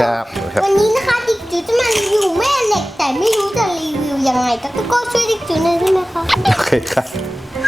ครับครับวันนี้นะคะดิกจูจะมารีวิวแม่เหล็ก แต่ไม่รู้จะรีวิวยังไงก็ก็ช่วยดิกจูหน่อยได้ไหมคะโอเคครับ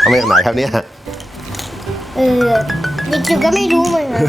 เอามาจากไหนครับเนี่ยเออดิกจูก็ไม่รู้เหมือนกัน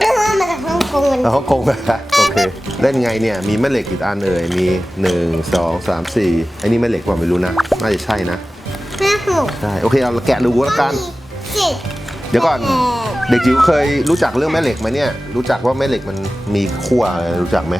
แต่ว่ามาจากฮ่องกงมันเอาฮ่องกงนะครับโอเคเล่นไงเนี่ยมีแม่เหล็กกี่อันเอ่ยมี1 2 3 4ไอ้นี่แม่เหล็กว่าไม่รู้นะน่าจะใช่นะห้าหกใช่โอเคเอาแกะดูแล้วกันเจ็ด เดี๋ยวก่อนเด็กจิ๋วเคยรู้จักเรื่องแม่เหล็กไหมเนี่ย รู้จักว่าแม่เหล็กมันมีขั้วอะไรรู้จักไหม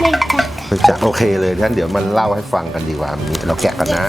ไม่จักรู้จักโอเคเลยงั้นเดี๋ยวมันเล่าให้ฟังกันดีกว่านี้เราแกะกันนะ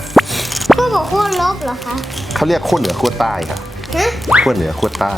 ก็บอกว่าลบเหรอคะเขาเรียกขั้วเหนือขั้วใต้ค่ะฮะขั้วเหนือขั้วใต้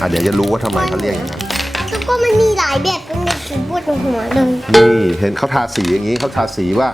อะเดี๋ยวจะรู้ว่าทำไมเขาเรียกอย่างนั้นแล้วก็มันมีหลายแบบเป็นดิกจูปวดหัวเลยนี่เห็นเขาทาสีอย่างนี้เขาทาสีว่า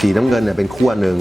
สีน้ำเงินเนี่ยเป็นขั้วหนึ่ง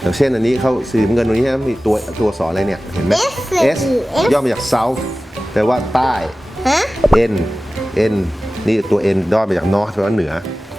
อย่างเช่นอันนี้เขาสีน้ำเงินตรงนี้นะมีตัวตัวสอนอะไรเนี่ยเห็นไหม S ย่อมาจาก south แปลว่าใต้ ฮะ N N นี่ตัว N ย่อมาจาก north แปลว่าเหนือ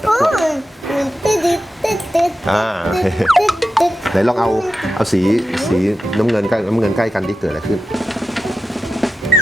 โอ้ยมีตึ๊ดตึ๊ดตึ๊ดตึ๊ดอ่าโอเคตึ๊ดตึ๊ดไหนลองเอาเอาสีสีน้ำเงินใกล้น้ำเงินใกล้กันที่เกิดอะไรขึ้น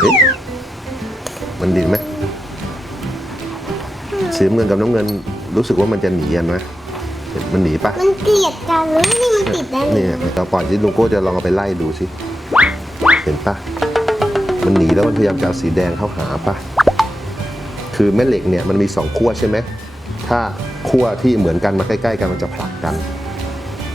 เอ๊ะมันดีไหมสีน้ำเงินกับน้ำเงินรู้สึกว่ามันจะหนีกันไหม มันหนีปะมันเกลียดกันแล้วนี่มันติดได้นี่เราก่อนที่ลุงโก้จะลองเอาไปไล่ดูสิเห็นปะมันหนีแล้วมันพยายามจะเอาสีแดงเข้าหาปะคือแม่เหล็กเนี่ยมันมีสองขั้วใช่ไหมถ้าขั้วที่เหมือนกันมาใกล้ ๆ กันมันจะผลักกัน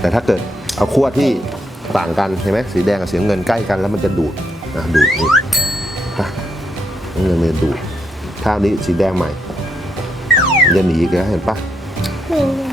แต่ถ้าเกิดเอาขั้วที่ต่างกันเห็นไหมสีแดงกับสีน้ำเงินใกล้กันแล้วมันจะดูดนะดูดนี่ฮะน้ำเงินมันจะดูดถ้าอันนี้สีแดงใหม่มันจะหนีอีกันเห็นปะหนี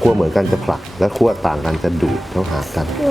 ขั้วเหมือนกันจะผลัก และขั้วต่างกันจะดูดเข้าหากันโอ้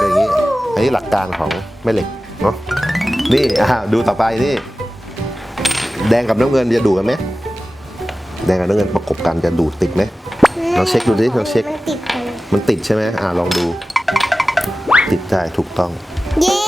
เป็นอย่างนี้ อันนี้หลักการของแม่เหล็กเนาะนี่อ่าดูต่อไปนี่ แดงกับน้ำเงินจะดูดกันไหมแดงกับน้ำเงินประกบกันจะดูดติดไหมลองเช็คดูสิลองเช็ค มันติดกันมันติดใช่ไหมอ่าลองดู ติดได้ถูกต้องเย้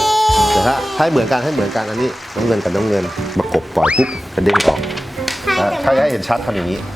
แต่ถ้าถ้าให้เหมือนกันให้เหมือนกันอันนี้น้ำเงินกับน้ำเงินประกบปล่อยปุ๊บกระเด้งออกใช่ถ้าแต่ถ้าให้เห็นชัดทำอย่างนี้ถ้า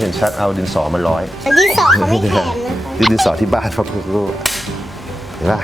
เห็นชัดเอาดินสอมาร้อยอันที่สองเขาไม่แถมนะคะดินสอที่บ้านครับคุณครูเห็นป่ะ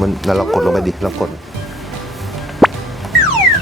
มันแล้วเรากดลงไปดิเรากด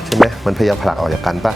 ใช่ไหมมันพยายามผลักออกจากกันป่ะ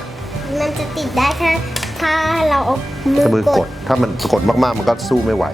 มันจะติดได้ถ้าถ้าเราเอามืถ้ามืออกกด ดถ้ามันกดมากๆ มันก็สู้ไม่ไหว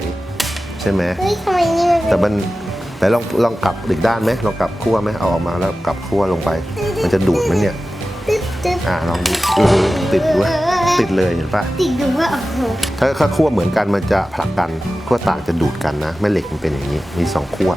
ใช่ไหม เฮ้ยทำไมนี่มันแต่มันแต่ลองลองกลับอีกด้านไหมลองกลับขั้วไหมเอาออกมาแล้วกลับขั้วลงไป มันจะดูดไหมันเนี่ย ตึ๊ดตึ๊ดอ่าลองดูอื้อหือติดด้วย ติดเลยเห็นป่ะติดดูว่าโอ้โหถ้าถ้าขั้วเหมือนกันมันจะผลักกันขั้วต่างจะดูดกันนะแม่เหล็กมันเป็นอย่างนี้มีสองขั้ว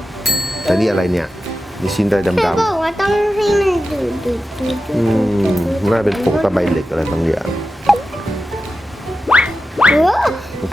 แต่นี่อะไรเนี่ยมีชิ้นใดเธอดำบอกว่าต้องให้มันดูดดูดดูดๆอืมน่าเป็นผงตะไบเหล็กอะไรบางอย่างเออ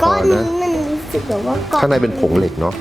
ก้อนนี้มันรู้สึกแบบว่าก้อนข้างในเป็นผงเหล็กเนาะ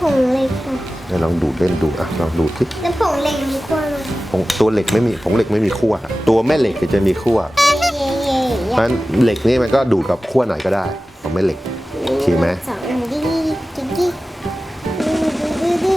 ผงเหล็กอะไหนลองดูดเล่นดูอะลองดูดสิแล้วผงเหล็กมีขั้วไหมผงตัวเหล็กไม่มีผงเหล็กไม่มีขั้วตัวแม่เหล็กจะมีขั้วเย่เย่เย่เพราะฉะนั้นเหล็กนี่มันก็ดูดกับขั้วไหนก็ได้ของแม่เหล็ก โอเคไหม สองอันดีดีดีดีดี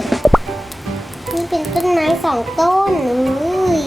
นี่เป็นต้นไม้สองต้นอุ้ย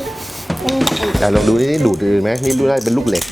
มันอะลองดูนี่นี่ดูดดูไหมนี่ดูได้เป็นลูกเหล็ก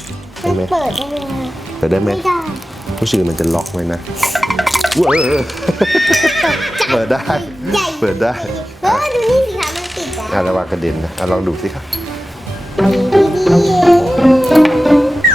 มัเห็นนไหมเปิดได้ไหมคะเปิดได้ไหมไม่ได้รู้สึกมันจะล็อกไว้นะ เว้ยเปิดได้ ใหญ่เปิดได้เออดูนี่สิคะมันติดอะอะระวังกระเด็นนะอะลองดูสิครับดีดีดี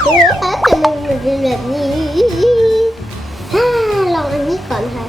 เออแต่มันมันเป็นแบบนี้ฮ่าลองอันนี้ก่อนค่ะ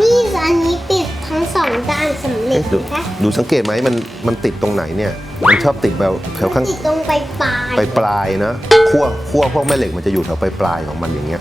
นี่อันนี้ติดทั้งสองด้านสำเร็จเอ๊ะดูนะคะดูสังเกตไหมมันมันติดตรงไหนเนี่ย มันชอบติดแบบแถวข้างติดตรงปลายปลายปลายปลายๆนะขั้วขั้วพวกแม่เหล็กมันจะอยู่แถวปลายปลายๆของมันอย่างเงี้ย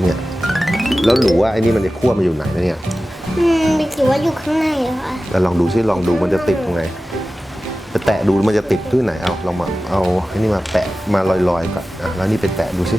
เนี่ย แล้วหนูว่าไอ้นี่มันจะขั้วมาอยู่ไหนนะเนี่ยอืมไปคิดว่าอยู่ข้างในเหรอคะแล้วลองดูซิลองดูมันจะติดตรงไหนไปแตะดูมันจะติดที่ไหนเอาลองมาเอาไอ้นี่มาแปะมาลอยๆก่อนอะแล้วนี่ไปแตะดูซิ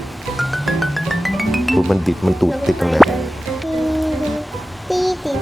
ดูมันติดมันตูดติดตรงไหนตีตี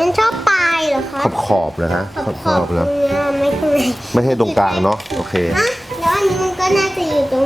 มันชอบปลายเหรอคะขอบขอบๆเลยฮะขอบขอบๆแล้วเนี่ยไม่ข้างในไม่ให้ตรงกลางเนาะโอเคฮะแล้วอันนี้มันก็น่าจะอยู่ตรง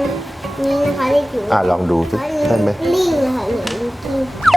นี้นะคะเด็กอยู่อะลองดูสิอันนี้ได้ไหมลิงนะคะเนี่ยลิงกิ้ง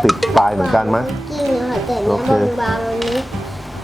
ติดปลายเหมือนกันไหมกิ้งนะคะแต่โอเนี่ยเคบางๆมันไม่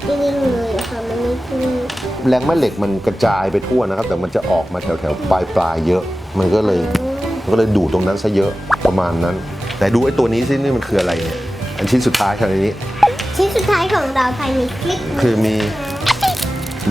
ไม่ลิงเลยอะค่ะมันไม่กิ้งแรงแม่เหล็กมันกระจายไปทั่วนะครับ แต่มันจะออกมาแถวแถวๆปลายปลายๆเยอะ มันก็เลยมันก็เลยดูดตรงนั้นซะเยอะประมาณนั้น แต่ดูไอ้ตัวนี้สินี่มันคืออะไรเนี่ยอันชิ้นสุดท้ายครับอันนี้ ชิ้นสุดท้ายของดาวไทยมีคลิปคือมี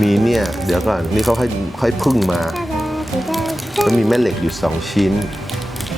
มีเนี่ยเดี๋ยวก่อนนี่เขาให้ให้พึ่งมา แล้วมีแม่เหล็กอยู่สองชิ้น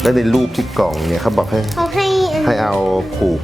แล้วในรูปที่กล่องเนี่ยเขาบอกให้ เขาให้อัน ให้เอาผูก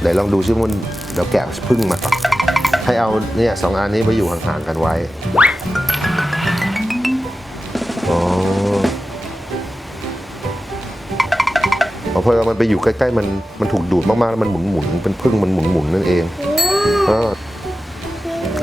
เดี๋ยวลองดูซิมันเดี๋ยวแกะพึ่งมาก่อนให้เอาเนี่ยสองอันนี้ไปอยู่ห่างๆกันไว้อ๋ออ๋อพอมันไปอยู่ใกล้ๆมันมันถูกดูดมากๆแล้วมันหมุนๆเป็นพึ่งมันหมุนๆนั่นเองอ่า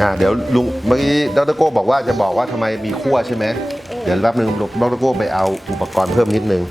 อ่าเดี๋ยวลุงเมื่อกี้ดรโก้บอกว่าจะบอกว่าทำไมมีขั้วใช่ไหมเดี๋ยวแป๊บนึงดรโก้ไปเอาอุปกรณ์เพิ่มนิดนึง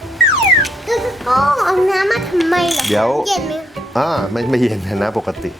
แล้วก็เอาน้ำมาทำไมเหรอเดี๋ยว เย็นไหมอ่าไม่ไม่เย็นนะปกติ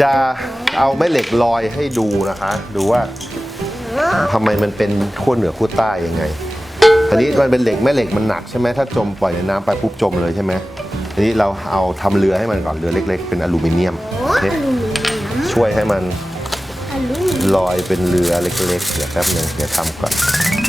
จะเอาแม่เหล็กลอยให้ดูนะคะ ดูว่าทำไมมันเป็นขั้วเหนือขั้วใต้ยังไง อันนี้มันเป็นเหล็กแม่เหล็กมันหนักใช่ไหมถ้าจมปล่อยในน้ำไปปุ๊บจมเลยใช่ไหมทีนี้เราเอาทำเรือให้มันก่อนเรือเล็ก ๆ เป็นอลูมิเนียมโอ้โอเคอลูมิเนียมช่วยให้มันอ ลูมิเนียมลอยเป็นเรือเล็กๆ เดี๋ยวแป๊บนึงเดี๋ยวทำก่อน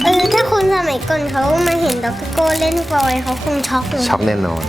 เออถ้าคนสมัยก่อนเขามาเห็นดรโก้เล่นฟลอยเขาคงช็อกเลยช็อกแน่นอน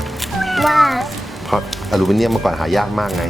ว่าเพราะอลูมิเนียมเมื่อก่อนหายากมากไง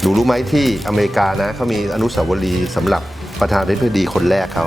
หนูรู้ไหมที่อเมริกานะเขามีอนุสาวรีย์สำหรับประธานาธิบดีคนแรกเขา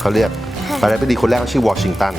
เขาเรียกประธานาธิบดีคนแรกเขาชื่อวอชิงตัน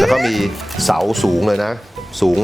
แล้วก็มีเสาสูงเลยนะ สูง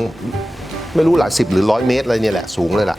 ไม่รู้หลายสิบหรือร้อยเมตรอะไรเนี่ยแหละสูงเลยล่ะ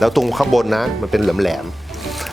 แล้วตรงข้างบนนะมันเป็นแหลมๆ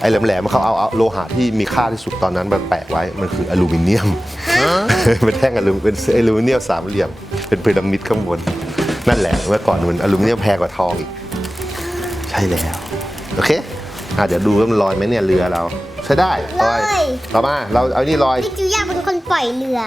ไอ้แหลมๆเขาเอาเอาโลหะที่มีค่าที่สุดตอนนั้นมาแปะไว้มันคืออลูมิเนียมเป็นแท่งอลูเป็นอลูมิเนียมสามเหลี่ยม เป็นพีระมิดข้างบน นั่นแหละเมื่อก่อนมันอลูมิเนียมแพงกว่าทองอีก ใช่แล้ว โอเคอะเดี๋ยวดูว่ามันลอยไหมเนี่ยเรือเรา ใช้ได้ลอยต่อมาเราเอานี่ลอยนี่จิวอยากเป็นคนปล่อยเรือ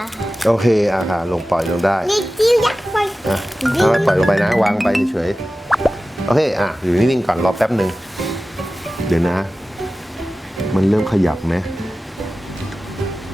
โอเคอะค่ะลงปล่อยลงได้นี่จิวอยากปล่อยอะเอาไว้ปล่อยลงไปนะวางไปเฉยๆโอเคอะอยู่นิ่งๆก่อนรอแป๊บหนึ่งเดี๋ยวนะ มันเริ่มขยับไหม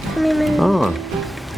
ทำไมมันอ๋อ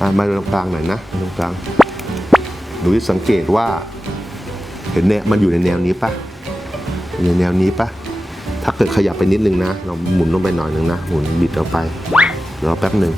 อะมาตรงกลางหน่อยนะมาตรงกลางหนูสังเกตว่า เห็นเนี่ยมันอยู่ในแนวนี้ปะอยู่ในแนวนี้ปะถ้าเกิดขยับไปนิดนึงนะ เราหมุนลงไปหน่อยหนึ่งนะ หมุนบิดออกไปรอแป๊บหนึ่ง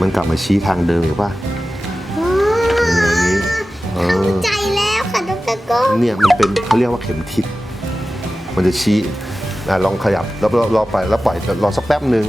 มันกลับมาชี้ทางเดิมหรือปะว้าแนวนี้ เออใจแล้วค่ะดรโก้เนี่ยมันเป็นเขาเรียกว่าเข็มทิศ มันจะชี้อะลองขยับแล้วรอรอไปแล้วปล่อยรอสักแป๊บหนึ่ง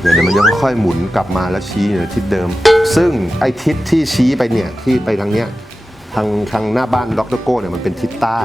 เดี๋ยวเดี๋ยวมันจะค่อยๆหมุนกลับมาแล้วชี้ในทิศเดิม ซึ่งไอ้ทิศที่ชี้ไปเนี่ยที่ไปทางเนี้ยทางทางหน้าบ้านล็อกเตอร์โก้เนี่ยมันเป็นทิศใต้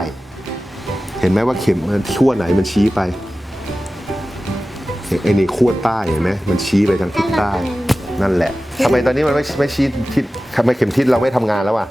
เห็นไหมว่าเข็มมันขั้วไหนมันชี้ไปไอ้นี่ขั้วใต้เห็นไหมมันชี้ไปทางทิศใต้นั่นแหละทำไมตอนนี้มันไม่ไม่ชี้ทิศทำไมเข็มทิศเราไม่ทำงานแล้วอะ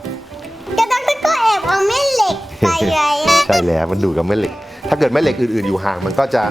ก็ดรโก้แอบเอาแม่เหล็กไปไงใช่แล้วมันดูดกับแม่เหล็ก ถ้าเกิดแม่เหล็กอื่นๆอยู่ห่าง มันก็จะ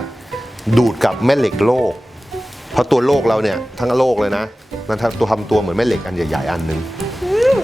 ดูดกับแม่เหล็กโลก เพราะตัวโลกเราเนี่ยทั้งโลกเลยนะ มันทำตัวทำตัวเหมือนแม่เหล็กอันใหญ่ๆอันหนึ่ง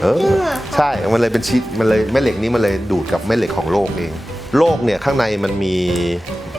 เออจริงเหรอใช่ มันเลยเป็นชิ้นมันเลยแม่เหล็กนี้มันเลยดูดกับแม่เหล็กของโลกเอง โลกเนี่ยข้างในมันมี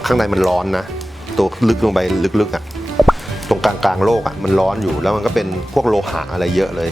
ข้างในมันร้อนนะ ตัวลึกลงไปลึกๆอะ ตรงกลางๆโลกอะมันร้อนอยู่แล้วมันก็เป็นพวกโลหะอะไรเยอะเลย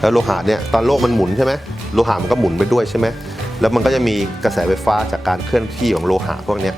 แล้วโลหะเนี่ยตอนโลกมันหมุนใช่ไหมโลหะมันก็หมุนไปด้วยใช่ไหม แล้วมันก็จะมีกระแสไฟฟ้าจากการเคลื่อนที่ของโลหะพวกเนี้ย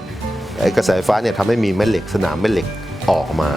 ไอ้กระแสไฟฟ้าเนี่ยทำให้มีแม่เหล็กสนามแม่เหล็กออกมา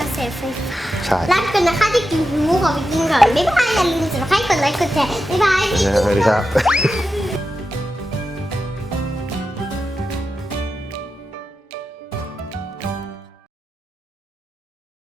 กระแสไฟฟ้าใช่รักกันนะคะที่กินหมูขอไปกินก่อนบ๊ายบายอย่าลืมจะให้กดไลค์กดแชร์บ๊ายบายนะฮะสวัสดีครับ